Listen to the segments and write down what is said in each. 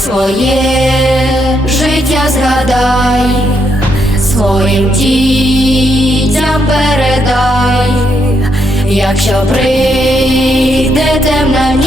своє життя згадай, своїм дітям передай, якщо прийде темна.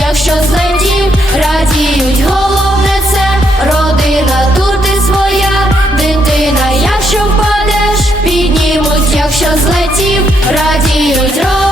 якщо знайдів, радіють, головне це родина, тут і своя дитина, якщо впадеш, піднімуть, якщо злетів, радіють.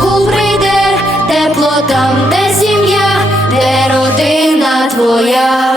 знову прийде тепло там, де сім'я, де родина твоя.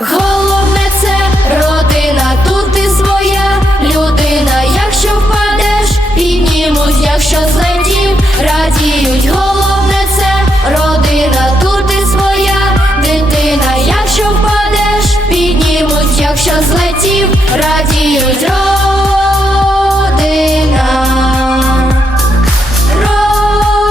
Головне це родина, тут ти своя людина, якщо впадеш, піднімусь, якщо злетів, радіють. Головне це родина, тут ти своя дитина, якщо впадеш, піднімуть, якщо злетів, радіють.